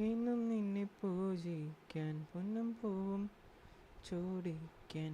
ഇന്നും നിന്നെ പൂജിക്കാൻ പൊന്നും പൂവും ചോടിക്കാൻ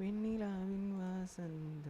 വെണ്ണിലാവിൻ വാസന്ത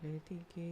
ലതികേ.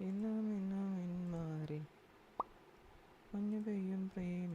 എന്നും എന്നും എന്മാറി മഞ്ഞു പെയ്യും പ്രേമ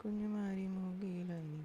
കുഞ്ഞുമാരി മൂകിലനി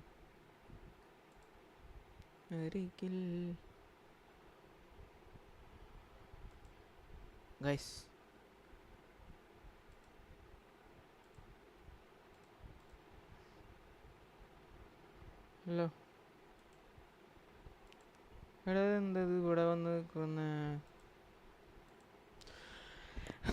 അരികിൽ ഗൈസ് ഹലോ. എടാ എന്തത് ഇവിടെ വന്ന് നിൽക്കുന്ന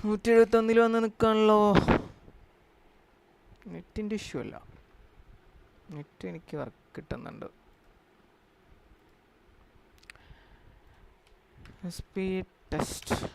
നൂറ്റി എഴുപത്തൊന്നിൽ വന്ന് നിൽക്കാണല്ലോ നെറ്റിന്റെ ഇഷ്യൂ അല്ല. നെറ്റ് എനിക്ക് വർക്ക് കിട്ടുന്നുണ്ട്. സ്പീഡ് ടെസ്റ്റ്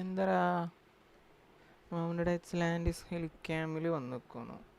എന്തരാ മൗണ്ടഡ് എച്ച് ലാൻഡിസ് ഹെലിക്യാമിൽ വന്ന് നിൽക്കുന്നു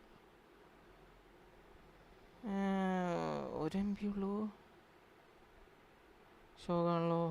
ഒരു എം പി ഉള്ളൂ. ശോകാണല്ലോ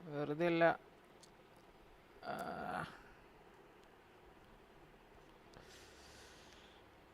വെറുതെ അല്ല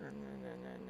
ഞാൻ ഞാൻ ഞ-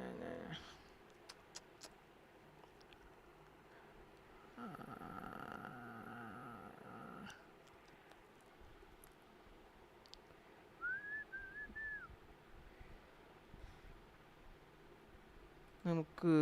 നമുക്ക്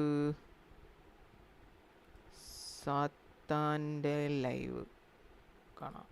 സാത്താന്റെ ലൈവ് കാണാം.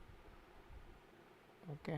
ഓക്കെ.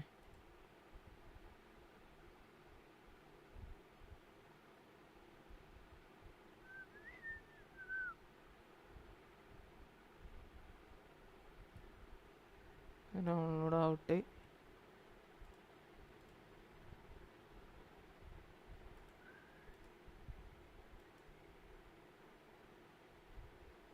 ഡൗൺലോഡ് ആവട്ടെ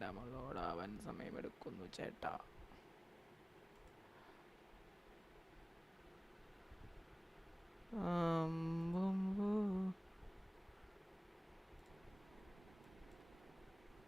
ഡൗൺലോഡ് ആവാൻ സമയമെടുക്കുന്നു ചേട്ടാ.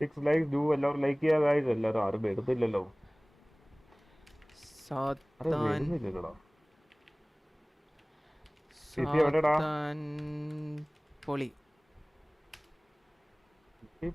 സിക്സ് ലൈക്സ് ഡു എല്ലാവരും ലൈക്ക് ഗായ്സ് എല്ലാവരും ആരും വരുന്നില്ലല്ലോ? പൊളി.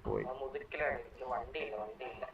പോയി. മുതിരിക്കലാണ് വണ്ടിയില്ല വണ്ടിയില്ല.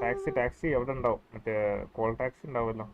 ടാക്സി ടാക്സി എവിടെ ഉണ്ടാവും? മറ്റേ കോൾ ടാക്സി ഉണ്ടാവുമല്ലോ.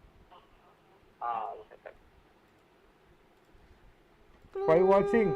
വാച്ചിങ്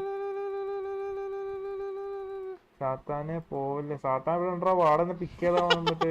സാത്താനെ പോലെ സാത്താൻ ഇവിടെ ഉണ്ടോ? വാടന്ന് പിക്ക് ചെയ്താ വന്നിട്ട്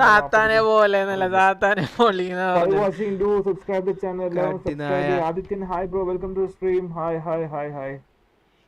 സാത്താനെ പോലെ സാത്താനെ watching subscribe channel Adithyan hi bro welcome to stream hi hi hi hi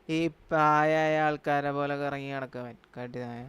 ഈ പ്രായമായ ആൾക്കാരെ പോലെ ഇറങ്ങി നടക്കാൻ കട്ടിനായ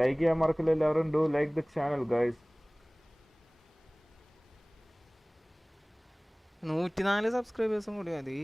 ലൈക്ക് ചെയ്യാൻ മറക്കില്ല എല്ലാവരും. Do like the channel guys നൂറ്റിനാല് സബ്സ്ക്രൈബേഴ്സും കൂടി മതി.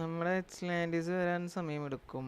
നമ്മുടെ ലാൻഡീസ് വരാൻ സമയം എടുക്കും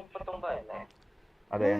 മുപ്പത്തൊമ്പതല്ലേ? അതെ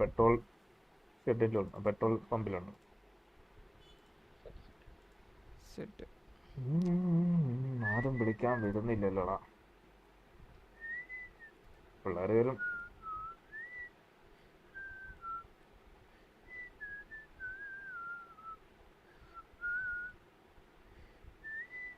പെട്രോൾ ഷെഡിലുണ്ട്. പെട്രോൾ പമ്പിലുണ്ട്. ആരും വിളിക്കാൻ വരുന്നില്ലല്ലോടാ. പിള്ളേര് വരും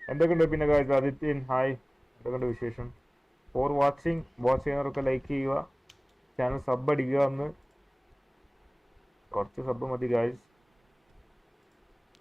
എന്തൊക്കെയുണ്ട് പിന്നെ കാഴ്ച ആദിത്യൻ ഹായ് എന്തൊക്കെയുണ്ട് വിശേഷം? ഫോർ വാച്ചിങ് വാച്ച് ചെയ്യുന്നവരൊക്കെ ലൈക്ക് ചെയ്യുക. ചാനൽ സബ് അടിക്കുക എന്ന്. കുറച്ച് സബ് മതി ഗായ്സ്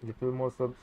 ലിറ്റിൽ മോർ സബ്സ്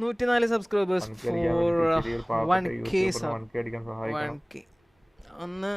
നൂറ്റിനാല് സബ്സ്ക്രൈബേഴ്സ് അടിക്കാൻ ഫോർ വേണ്ടി ചെറിയൊരു വൺ കെ 1K അടിക്കാൻ വൺ സഹായിക്കണം ഒന്ന്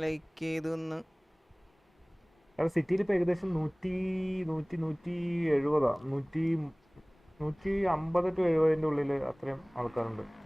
ലൈക്ക് ചെയ്ത് ഒന്ന് കാരണം സിറ്റിയിൽ ഇപ്പൊ ഏകദേശം നൂറ്റി നൂറ്റി നൂറ്റി എഴുപതാ. നൂറ്റി നൂറ്റി അമ്പത് ടു എഴുപതിന്റെ ഉള്ളിൽ അത്രയും ആൾക്കാരുണ്ട്.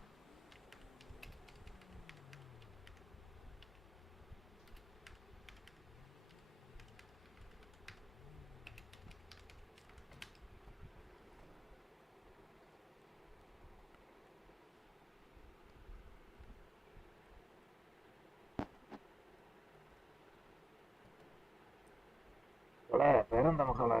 പേരെന്താ മക്കളെ?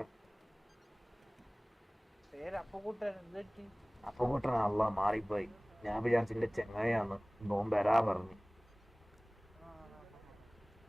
അപ്പൊ കൂട്ടണ മാറിപ്പോയി. ഞാൻ വിചാരിച്ചിന്റെ ചെങ്ങായാന്ന് ബോം വരാ പറഞ്ഞു.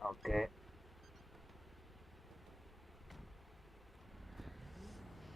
ഓക്കെ.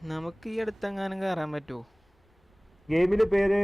നമുക്ക് ഈ അടുത്തെങ്ങാനും കയറാൻ പറ്റുമോ ഗെയിമിന്റെ പേര്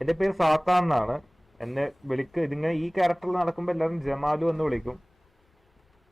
എന്റെ പേര് സാത്താൻ എന്നാണ്. എന്നെ വിളിക്ക്. ഇതിങ്ങനെ ഈ ക്യാരക്ടറിൽ നടക്കുമ്പോൾ എല്ലാവരും ജമാലു എന്ന് വിളിക്കും.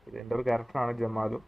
ഇത് എന്റെ ഒരു ക്യാരക്ടറാണ് ജമാലു.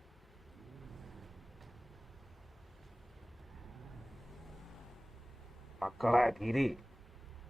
മക്കളെ ഗിരി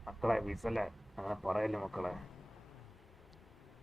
മക്കളെ വിസലെ. അങ്ങനെ പറയല്ലേ മക്കളെ.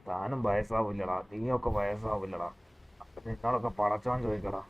താനും വയസ്സാവില്ലടാ. നീയൊക്കെ വയസ്സാവില്ലടാ. അപ്പൊ നിങ്ങളൊക്കെ പടച്ചോൻ ചോദിക്കടാ.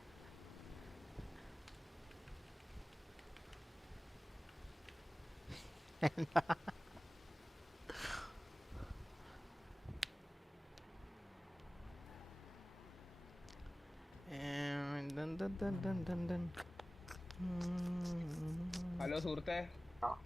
ഹലോ സുഹൃത്തെ.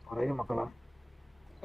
പറയൂ മക്കളെ.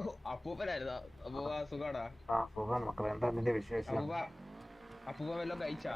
ഓ, അപ്പൂപ്പനായിരുന്നോ? അപ്പൂപ്പ സുഖാടാ ആ സുഖാണ് മക്കളെ. എന്താ നിന്റെ വിശേഷം? അപ്പൂപ്പ അപ്പൂപ്പ വല്ലതും കഴിച്ചാ?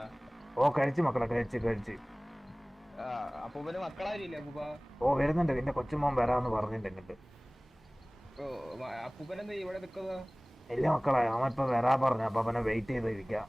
ഓ കഴിച്ചു മക്കളെ കഴിച്ച് കഴിച്ച്. ആ, അപ്പൂപ്പന് മക്കളാരില്ലേ അപ്പൂപ്പ? ഓ വരുന്നുണ്ട്. നിന്റെ കൊച്ചുമോൻ വരാന്ന് പറഞ്ഞിട്ടുണ്ട് ഇങ്ങോട്ട്. ഓ അപ്പൂപ്പനെന്താ ഇവിടെ നിക്കുന്നത് ഇല്ല മക്കളെ അവൻ ഇപ്പൊ വരാ പറഞ്ഞു. അപ്പൊ അവനെ വെയിറ്റ് ചെയ്തിരിക്കാം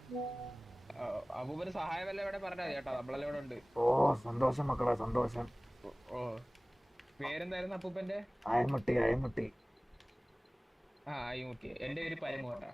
അപ്പൂപ്പന് സഹായം ഇവിടെ പറഞ്ഞാൽ ചേട്ടാ നമ്മളെല്ലാം ഇവിടെ ഉണ്ട്. ഓ സന്തോഷം മക്കളെ സന്തോഷം. ഓ. പേരെന്തായിരുന്നു അപ്പൂപ്പന്റെ? അയമുട്ടി അയമുട്ടി ആ അയമുട്ടി എന്റെ പേര് പരമു കേട്ടാ.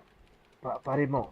പരിമോ.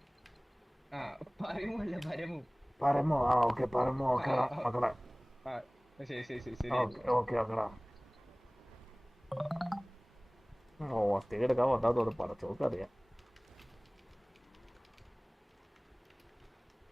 ആ പരമു അല്ല പരമു. പരമോ. ആ ഓക്കെ പരമോ ഓക്കെ മക്കളെ. ശരി ശരി ശരി ശരി ഓക്കെ ഓക്കെ ഓക്കെടാ. ഓ സ്റ്റേ എടുക്കാൻ വന്നാ തോന്നുന്നു പടച്ചോക്ക് അറിയാം.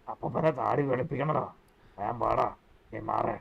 അപ്പൊ പിന്നെ താടി വെളുപ്പിക്കണടാ. ഞാൻ പാടാ. നീ മാറേ.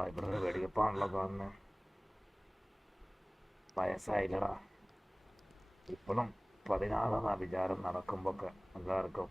ഇവിടെ വെടിയപ്പാണല്ലോ കാണുന്നെ വയസ്സായില്ലടാ. ഇപ്പോഴും പതിനാറാം വിചാരം നടക്കുമ്പോക്കെ എല്ലാവർക്കും.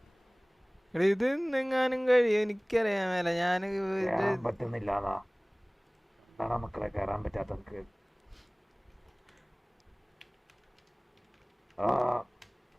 ഇത് നിങ്ങാനും കഴിയും. എനിക്കറിയാൻ മേല. ഞാൻ പറ്റുന്നില്ലാതാ എന്താടാ മക്കളെ കയറാൻ പറ്റാത്തവർക്ക്.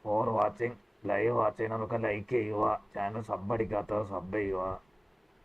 ഫോർ വാച്ചിങ് ലൈവ് വാച്ചിങ് നമുക്ക് ലൈക്ക് ചെയ്യുക. ചാനൽ സബ് അടിക്കാത്തവർ സബ് ചെയ്യുക.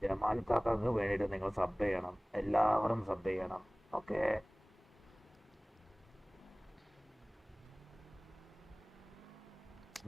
ജമാൽ കാക്കക്ക് വേണ്ടിയിട്ട് നിങ്ങൾ സബ് ചെയ്യണം. എല്ലാവരും സബ് ചെയ്യണം. ഓക്കെ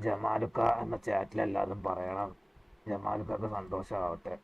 ജമാലുക്ക എന്ന ചാറ്റിൽ എല്ലാവരും പറയണം. ജമാലുക്കക്ക് സന്തോഷമാവട്ടെ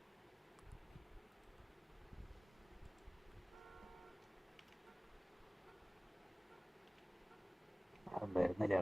വരുന്നില്ല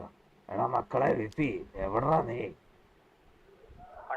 എടാ മക്കളെ വിപ്പി എവിടാ നീ വണ്ടി കിട്ടിയില്ല ടാക്സി കിട്ടിയില്ല ടാക്സി ശ്ശെ,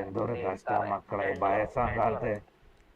എന്തൊരു കഷ്ടം മക്കളെ വയസ്സാം കാലത്ത്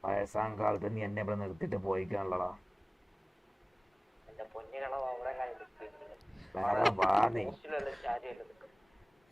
വയസ്സാം കാലത്ത് നീ എന്നെ ഇവിടെ നിർത്തിട്ട് പോയിക്കാനുള്ളതാ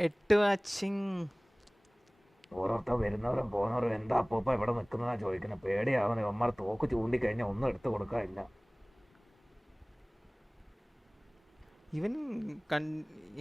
എട്ട് വാച്ചിങ്. ഓരോരുത്തർ വരുന്നവരും പോകുന്നവരും എന്താ അപ്പൂപ്പ ഇവിടെ നിൽക്കുന്നതാ ചോദിക്കുന്നത്? പേടിയാവുന്നേ. അമ്മമാർ തോക്ക് ചൂണ്ടിക്കഴിഞ്ഞാൽ ഒന്നും എടുത്തു കൊടുക്കാനില്ല. ഇവൻ കൺ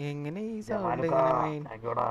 എങ്ങനെ ഈ സൗണ്ട്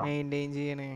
മെയിന്റെയിൻ ചെയ്യണേ?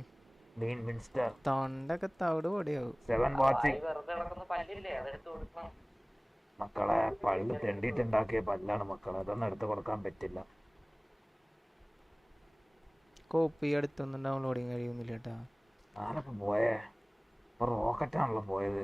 തൊണ്ടൊക്കെ തവിട് പൊടിയാവും. സെവൻ വാച്ചിങ് വെറുതെ പല്ലില്ലേ? അതെടുത്ത് കൊടുക്കണം. മക്കളെ പള്ളി തെണ്ടിട്ടുണ്ടാക്കിയ പല്ലാണ് മക്കളെ. അതൊന്നും എടുത്തു കൊടുക്കാൻ പറ്റില്ല. കോപ്പി എടുത്തൊന്നും ഡൗൺലോഡിങ് കഴിയുന്നില്ല കേട്ടാ. ഞാനിപ്പോ പോയേ? റോക്കറ്റ് റോക്കറ്റാണല്ലോ പോയത്.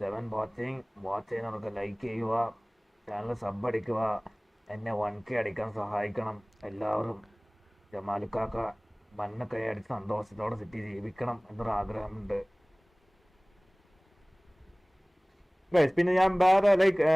സെവൻ വാച്ചിങ് വാച്ച് ചെയ്യുന്നവർക്ക് ലൈക്ക് ചെയ്യുക ചാനൽ സബ് അടിക്കുക എന്നെ വൺ കെ അടിക്കാൻ സഹായിക്കണം എല്ലാവരും ജമാലുക്കാക്ക മണ്ണ് കൈ അടിച്ച് സന്തോഷത്തോടെ സിറ്റി ജീവിക്കണം എന്നൊരു ആഗ്രഹമുണ്ട്. പിന്നെ ഞാൻ വേറെ ലൈക്ക്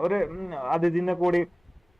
ഒരു അതിഥിനെ കൂടി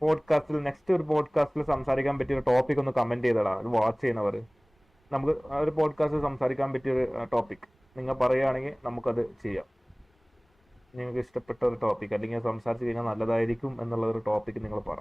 പോഡ്കാസ്റ്റിൽ നെക്സ്റ്റ് ഒരു പോഡ്കാസ്റ്റിൽ സംസാരിക്കാൻ പറ്റിയ ഒരു ടോപ്പിക് ഒന്ന് കമന്റ് ചെയ്തടാ അത് വാച്ച് ചെയ്യുന്നവർ നമുക്ക് ഒരു പോഡ്കാസ്റ്റിൽ സംസാരിക്കാൻ പറ്റിയ ഒരു ടോപ്പിക് നിങ്ങൾ പറയുകയാണെങ്കിൽ നമുക്കത് ചെയ്യാം. നിങ്ങൾക്ക് ഇഷ്ടപ്പെട്ട ഒരു ടോപ്പിക് അല്ലെങ്കിൽ സംസാരിച്ച് കഴിഞ്ഞാൽ നല്ലതായിരിക്കും എന്നുള്ള ഒരു ടോപ്പിക് നിങ്ങൾ പറ.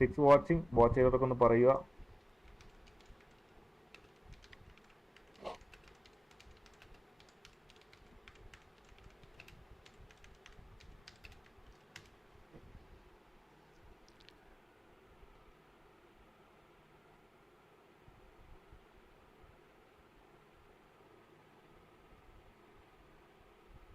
സിക്സ് വാച്ചിങ് വാച്ച് ചെയ്തതൊക്കെ ഒന്ന് പറയുക.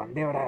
വണ്ടി എവിടെ?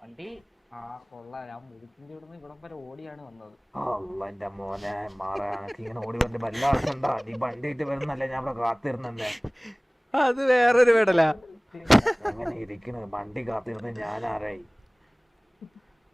വണ്ടി? ആ കൊള്ളാം. ഞാൻ മുതുക്കിന്റെ ഇവിടുന്ന് ഇവിടം വരെ ഓടിയാണ് വന്നത്. അല്ല എന്റെ മോനെ മാറാ. എനിക്ക് ഇങ്ങനെ ഓടി വരണ്ട വല്ല ആവശ്യണ്ടാ നീ വണ്ടി ഇട്ട് വരുന്നല്ലേ ഞാൻ ഇവിടെ കാത്തിരുന്നെ അത് വേറൊരു വേടല. അങ്ങനെ ഇരിക്കണ. വണ്ടി കാത്തിരുന്ന് ഞാൻ ആരായി?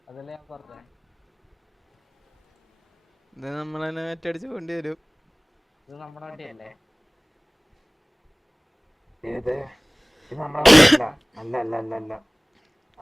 അതല്ലേ ഞാൻ പറഞ്ഞേ. ഇത് നമ്മളെന്നെ മറ്റടിച്ച് കൊണ്ടുവരും ഇത് നമ്മുടെ വണ്ടിയല്ലേ? ഏത്? ഇത് നമ്മളെ അല്ല അല്ല അല്ല അല്ല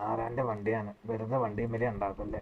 ആരാന്റെ വണ്ടിയാണ്. വെറുതെ വണ്ടിയും വരെ ഉണ്ടാക്കല്ലേ?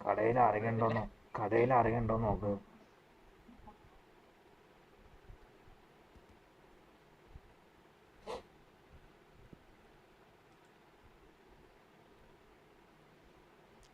കടയിൽ അറിയണ്ടോന്നോ കടയിൽ അറിയണ്ടോ നോക്ക്.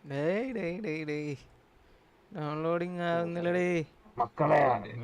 ഡേയ് ഡേയ് ഡേയ് ഡേയ്. ഡൗൺലോഡിങ് ആവുന്നില്ലടേ. മക്കളെ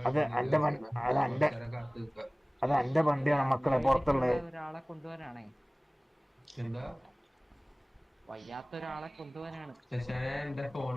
അത് എന്റെ വണ്ടി അത് എന്റെ അത് എന്റെ വണ്ടിയാണ് മക്കളെ പുറത്തുള്ളത്. ഒരാളെ കൊണ്ടുവരാണേ. എന്താ? വയ്യാത്ത ഒരാളെ എന്റെ ഫോൺ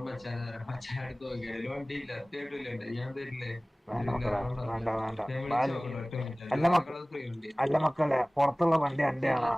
അല്ല മക്ക- ഫ്രീ ഉണ്ട്. അല്ല മക്കളെ പുറത്തുള്ള വണ്ടി എന്റെയാണോ.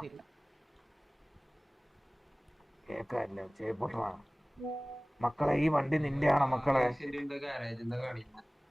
കേക്കാറില്ല ചെയ്യപ്പെട്ടതാണ് ചെയ്യപ്പെട്ടതാ മക്കളെ ഈ വണ്ടി നിന്റെ ആണോ മക്കളെ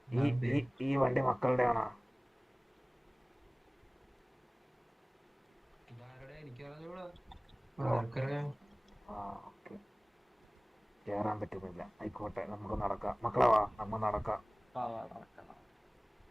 ഈ ഈ വണ്ടി മക്കളുടെ ആണോ കേറാൻ പറ്റുന്നില്ല. ആയിക്കോട്ടെ നമുക്ക് നടക്കാം. മക്കളെ വാ നമുക്ക് നടക്കാം.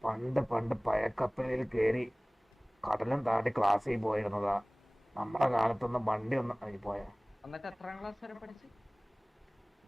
പണ്ട് പണ്ട് പഴക്കപ്പലിൽ കേറി കടലും താണ്ടി ക്ലാസ്സിൽ പോയിരുന്നതാ. നമ്മുടെ കാലത്തൊന്നും വണ്ടി ഒന്നും ആയി പോയ? എന്നിട്ട് എത്രാം ക്ലാസ് വരെ പഠിച്ചു?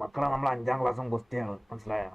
മക്കളെ നമ്മൾ അഞ്ചാം ക്ലാസ്സും കുസ്തിയാണ് മനസ്സിലായോ?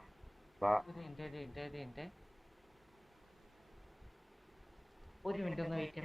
ഒരു മിനിറ്റ് ഒന്ന് വെയിറ്റ്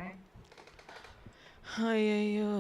അയ്യോ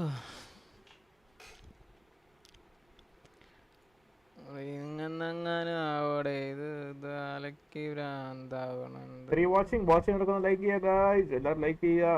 ഇങ്ങനെങ്ങാനും ആവടെ ഇത് ഇത് അലക്കി ഭ്രാന്താവണം. ത്രീ വാച്ചിങ് വാച്ചിങ് എടുക്കുന്ന ലൈക്ക് ചെയ്യുക ഗായ്സ് എല്ലാവരും ലൈക്ക് ചെയ്യുക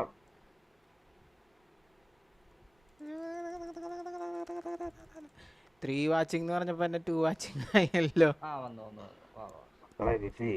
ത്രീ വാച്ചിങ് എന്ന് പറഞ്ഞപ്പോ എന്നെ ടു വാച്ചിങ് ആയല്ലോ. ആ വന്നു വന്നു വന്നു. വാ വാ. മക്കളെ വിസി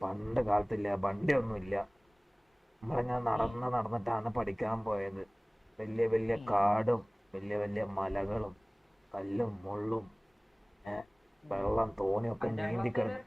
പണ്ട് കാലത്തില്ല വണ്ടി ഒന്നുമില്ല നമ്മളിങ്ങനെ നടന്ന് നടന്നിട്ടാണ് പഠിക്കാൻ പോയത്. വലിയ വലിയ കാടും വലിയ വലിയ മലകളും കല്ലും മുള്ളും വെള്ളം തോണിയൊക്കെ അഞ്ചാം നീന്തി കിടന്ന്.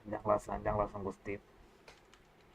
അഞ്ചാം ക്ലാസ് അഞ്ചാം ക്ലാസ്സും കുസ്തി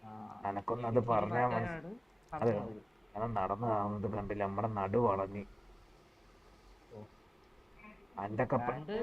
ആ, എനക്കൊന്നും അത് പറഞ്ഞാ പറഞ്ഞാൽ മാറ്റാനാണ് അതെ. അങ്ങനെ ഞാൻ നടന്നു കാണുന്നത് കണ്ടില്ല. നമ്മുടെ നടു വളഞ്ഞ്. അന്റെ ഒക്കെ രണ്ട്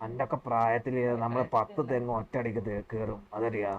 അന്റെ ഒക്കെ പ്രായത്തിൽ നമ്മൾ പത്ത് തെങ്ങ് ഒറ്റയടിക്ക് തേ- കേറും അതറിയാ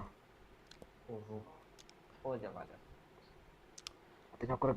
അതിനൊക്കെ ഒരു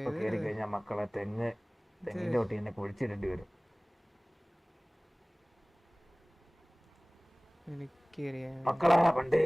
ഇത് കേറി കഴിഞ്ഞാൽ മക്കളെ തെങ്ങ് തെങ്ങിന്റെ ഒട്ടി തന്നെ കുഴിച്ചിടേണ്ടി വരും മക്കളാ പണ്ടേ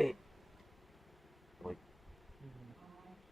വണ്ടി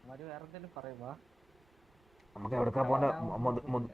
അവർ വേറെ എന്തെങ്കിലും പറയുവാ നമുക്ക് എവിടക്കാ പോണ്ട?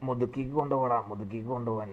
മുതുക്കിക്ക് കൊണ്ടുപോടാ മുതുക്കിക്ക് കൊണ്ടുപോകാൻ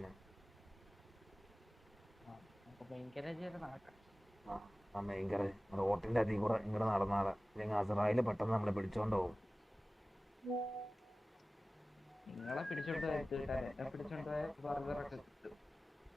ആ ഭയങ്കര റോട്ടിന്റെ അതിൽ കൂടെ ഇങ്ങോട്ട് നടന്നാടാ അല്ലെങ്കിൽ അസറായിൽ പെട്ടെന്ന് നമ്മളെ പിടിച്ചോണ്ട് പോകും.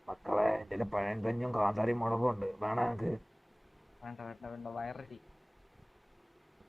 മക്കളെ എന്റെ പഴങ്കഞ്ഞും കാന്താരി മുളകും ഉണ്ട്. വേണം ഞങ്ങക്ക് വേണ്ട വേണ്ട വേണ്ട. വയറടി.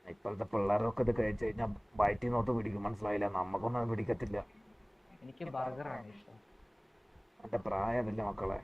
ഇപ്പോഴത്തെ പിള്ളേരൊക്കെ ഇത് കഴിച്ചു കഴിഞ്ഞാൽ വയറ്റി നോട്ട് പിടിക്കും. മനസ്സിലായില്ല? നമുക്കൊന്നും അത് പിടിക്കത്തില്ല. എനിക്ക് ബർഗറാണ് ഇഷ്ടം. എന്റെ പ്രായം അതല്ലേ മക്കളെ?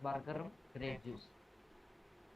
ബർഗറും ഗ്രേപ്പ് ജ്യൂസ്.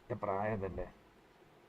എന്റെ പ്രായം അതല്ലേ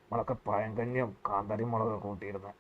നമ്മളൊക്കെ പഴങ്കഞ്ഞും കാന്താരി മുളകൊക്കെ കൂട്ടിയിരുന്നെ.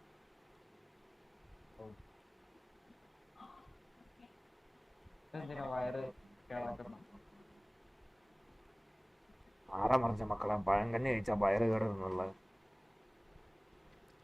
ആറാ മറിച്ച മക്കളെ? പഴങ്കഞ്ഞി കഴിച്ചാ വയറ് കേടുന്നുള്ളത്.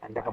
എന്റെ ഒക്കെ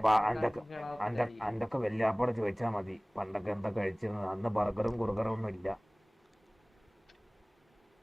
എന്റെ ഒക്കെ വല്യാപ്പോടെ ചോദിച്ചാ മതി. പണ്ടൊക്കെ എന്താ കഴിച്ചിരുന്നത് അന്ന് ബർഗറും കുറുകറും ഒന്നും ഇല്ല.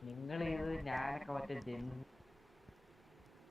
നിങ്ങൾ ഞാനൊക്കെ മറ്റേ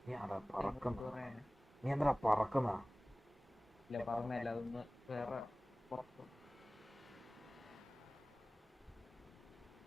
നീ പറക്കുന്ന. നീ എന്താ പറക്കുന്ന? ഇല്ല പറഞ്ഞല്ല അതൊന്ന് വേറെ പുറത്ത്.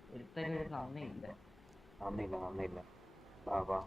ഒരുത്തരും ഒരു നന്ദിയില്ല നന്ദിയില്ല. നന്ദിയില്ല വാ.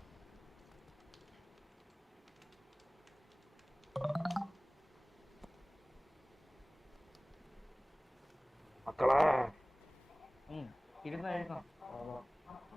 മക്കളെ.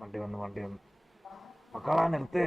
വണ്ടി വന്നു വണ്ടി വന്നു. മക്കളാ നിർത്ത്.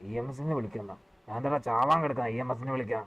ഇ എം എസിനെ വിളിക്കുന്ന ഞാൻ തന്നെ ചാവാൻ കിടക്കാം ഇ എം എസിനെ വിളിക്കാം.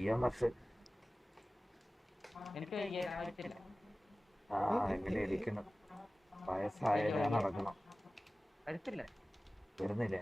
ഇ എം എസ് ആ എങ്ങനെ ഇരിക്കണം വയസ്സായാലും നടക്കണം.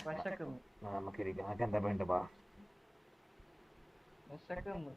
വിശക്കുന്നു ആ, നമുക്ക് ഇരിക്കാം നമുക്ക് എന്താ വേണ്ട വിശക്കുന്നു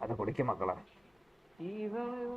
അത് കുടിക്കും മക്കളെ.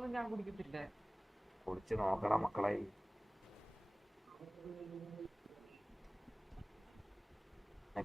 ഞാൻ കുടിക്കത്തില്ല. കുടിച്ച് നോക്കണം മക്കളെ.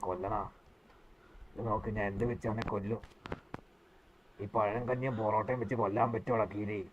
കൊല്ലണ? നോക്ക് ഞാൻ എന്ത് വെച്ച് അവനെ കൊല്ലും? ഈ പഴം കഞ്ഞിയും പൊറോട്ടയും വെച്ച് കൊല്ലാൻ പറ്റുമോളാ കീരി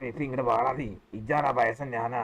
വെപ്പി ഇങ്ങോട്ട് വാളാതി ഇജാടാ വയസ്സൻ ഞാനാ.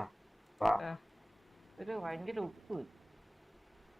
ഒരു ഭയങ്കര ഉപ്പ്.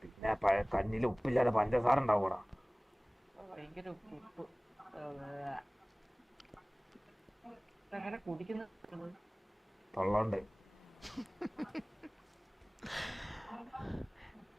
പിന്നെ പഴ കഞ്ഞിൽ ഉപ്പില്ലാതെ പഞ്ചസാര ഉണ്ടാവൂടാ. ഭയങ്കര ഉപ്പ് ഉപ്പ്. അങ്ങനെ കുടിക്കുന്നത് തൊള്ളോണ്ട്.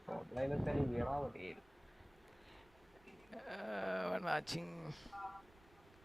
ഓൺലൈനിൽ വീണാ മതിയായിരുന്നു.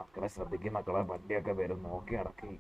മക്കളെ ശ്രദ്ധിക്കും മക്കളെ വണ്ടിയൊക്കെ വരും നോക്കി അടക്കി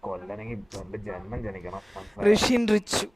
കൊല്ലനെങ്കിൽ ജന്മം ജനിക്കണം? റഷ്യൻ റിച്ചു.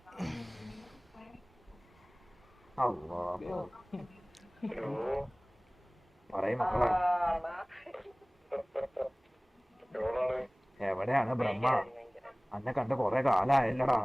പറയും മക്കളെ. എവിടെയാണ് ബ്രഹ്മ? അന്നെ കണ്ട് കൊറേ കാലായല്ലടാ.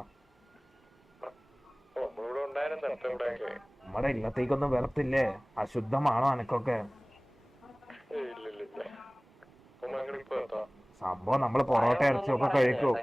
നമ്മുടെ ഇല്ലത്തേക്കൊന്നും വെറുപ്പില്ലേ അശുദ്ധമാണോ അനക്കൊക്കെ? സംഭവം നമ്മൾ പൊറോട്ട ഇറച്ചിയൊക്കെ കഴിക്കും.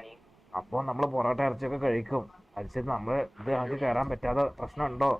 അപ്പൊ നമ്മൾ പൊറോട്ട ഇറച്ചിയൊക്കെ കഴിക്കും. അതിന് നമ്മൾ ഇത് ഞങ്ങൾക്ക് കയറാൻ പറ്റാതെ പ്രശ്നമുണ്ടോ?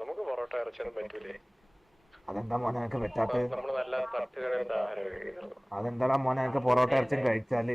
നമുക്ക് പൊറോട്ട ഇറച്ചിയൊന്നും പറ്റൂലേ. അതെന്താ മോനെ ഞങ്ങൾക്ക് പറ്റാത്ത അതെന്താടാ മോനെ പൊറോട്ട ഇറച്ചി കഴിച്ചാൽ?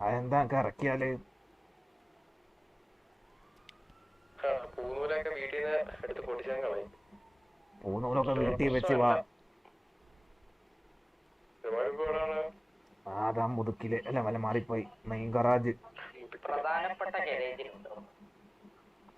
അതെന്താ കറക്കിയാൽ? പൂനൂലൊക്കെ വീട്ടിൽ വെച്ച് വാ. ഒരുപാട് എവിടാണ് ആ, അതാ മുതുക്കിൽ. അല്ല വല്ല മാറിപ്പോയി. മെയിൻ ഗറാജ് പ്രധാനപ്പെട്ട ഗരേജിലുണ്ടോ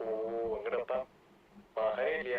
ഓ അങ്ങോട്ട് എത്താം വാഹനമില്ല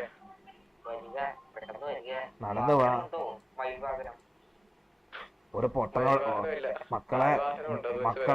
വരിക പെട്ടെന്ന് വരിക നടന്നു വാ ഉണ്ടോ വൈവാഹനം ഒരു പൊട്ടനോട് മക്കളെ മക്ക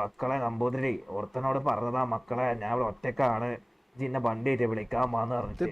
മക്കളെ നമ്പൂതിരി ഒരുത്തനോട് പറഞ്ഞതാ മക്കളെ ഞാൻ ഇവിടെ ഒറ്റക്കാണ്. ജിന്നെ വണ്ടി ആയിട്ട് വിളിക്കാൻ വന്ന് പറഞ്ഞിട്ട്.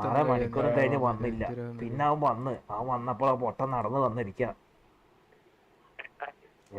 മണിക്കൂർ മണിക്കൂറും എന്താ കഴിഞ്ഞ് വന്നില്ല. പിന്നെ അവൻ വന്ന്. അവൻ വന്നപ്പോൾ ആ പൊട്ടൻ നടന്നു വന്നിരിക്ക.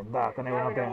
എന്താക്കണേ ഇവനൊക്കെ?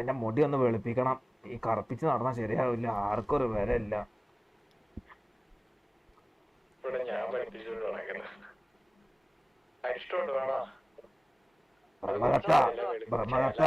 എന്റെ മുടി ഒന്ന് വെളുപ്പിക്കണം. ഈ കറുപ്പിച്ച് നടന്നാ ശരിയാവില്ല. ആർക്കും ഒരു വില ഇല്ല ഇവിടെ ഞാൻ പഠിപ്പിച്ചുകൊണ്ട് നടക്കുന്നത് അരിഷ്ടമുണ്ട് വേണോ ബ്രഹ്മദത്ത ബ്രഹ്മദത്ത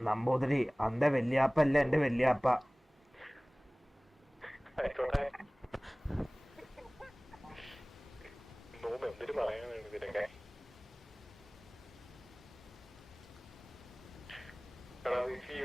നമ്പൂതിരി അന്റെ വല്യാപ്പ? അല്ല എന്റെ വല്യാപ്പ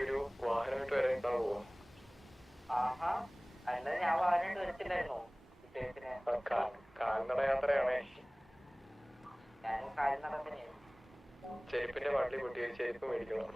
ഒരു വാഹനമായിട്ട് വരെ ഉണ്ടാവുമോ? ആഹാ ഞാൻ വാഹനം വരത്തില്ലായിരുന്നോ ഇദ്ദേഹത്തിന് ആ, കാ- കാൽനട യാത്രയാണേ. ചെരുപ്പിന്റെ വണ്ടി പൊട്ടി ചെരുപ്പ് മേടിക്കണം?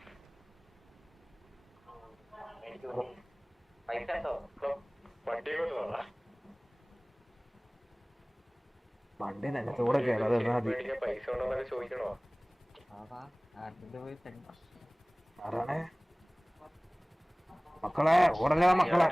വണ്ടി കൊണ്ട് വണ്ടി നിലത്തൂടെ കയറാതെ പൈസ ഉണ്ടോന്നൊക്കെ ചോദിക്കണോ? മക്കളെ ഉടനെ മക്കളെ?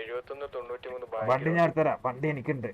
എഴുപത്തൊന്ന് തൊണ്ണൂറ്റി മൂന്ന് വണ്ടി ഞാൻ എടുത്തരാം വണ്ടി എനിക്കുണ്ട്.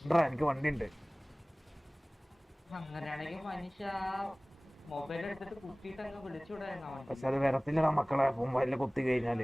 ഉണ്ടാ എനിക്ക് വണ്ടി ഉണ്ട് പക്ഷെ അത് വരത്തില്ലടാ മക്കളെ മൊബൈലിൽ കുത്തി കഴിഞ്ഞാൽ.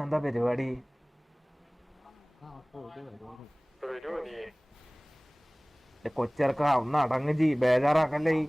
എന്താ പരിപാടി? കൊച്ചിറക്ക ഒന്ന് അടങ്ങ് ജി ബേജാറാക്കല്ലേ ഈ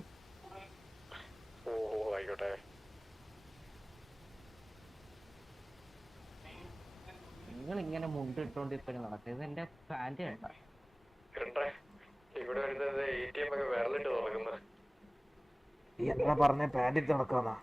ഓ ഓ, ആയിക്കോട്ടെ നിങ്ങൾ ഇങ്ങനെ മുണ്ട് ഇട്ടോണ്ട് ഇപ്പൊ നടക്കുന്നത് വേണ്ട ഇവിടെ വരുന്നത് എ ടി എം ഒക്കെ വിരലിട്ട് തുറക്കുന്നത്. ഈ എന്താ പറഞ്ഞ പാന്റ് ഇട്ട് നടക്കാന്നാ.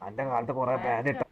അന്റെ കാലത്ത് കൊറേ പാന്റ് ഇട്ട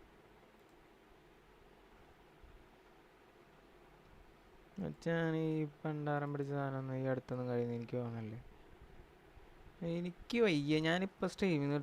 ഈ പണ്ടാരം പിടിച്ച സാധനം ഈ അടുത്തൊന്നും കഴിയുന്ന എനിക്ക് തോന്നല്ലേ എനിക്ക് വയ്യ. ഞാനിപ്പോൾ സ്ട്രീമിൽ